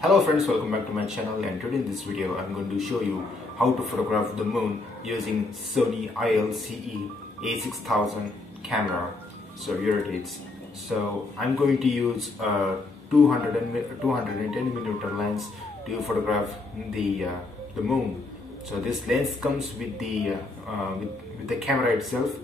Hello friends, welcome back to my channel and today in this video I'm going to show you how to photograph the moon using Sony ILCE a6000 camera. So here it is. So I'm going to use a 200 and 210 millimeter lens to photograph the uh, the moon. So this lens comes with the uh, uh, with, with the camera itself.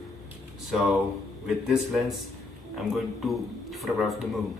So with this lens I'm going to photograph the moon.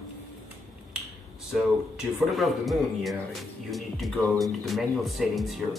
So to photograph the moon here, you need to go into the manual settings here.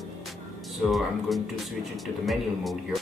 So I'm going to switch it to the manual mode here.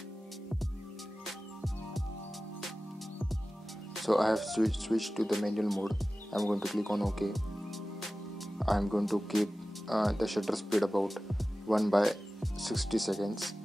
So I have switched, switched to the manual mode. I'm going to click on OK. I'm going to keep uh, the shutter speed about 1 by 60 seconds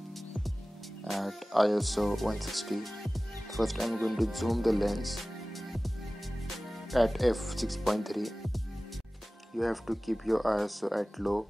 at ISO 160. First I'm going to zoom the lens at f6.3 you have to keep your ISO at low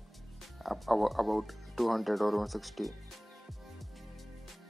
about 200 or 160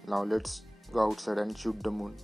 now let's go outside and shoot the moon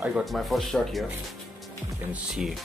I got my first shot here. You can see it.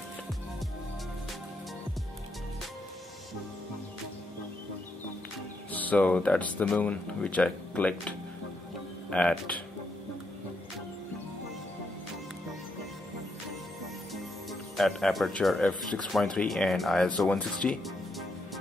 So that's the moon which I clicked at at aperture f6.3 and ISO 160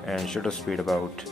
and shutter speed about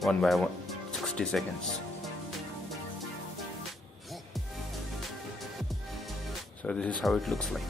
1 by 60 seconds. So this is how it looks like.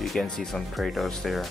You can see some craters there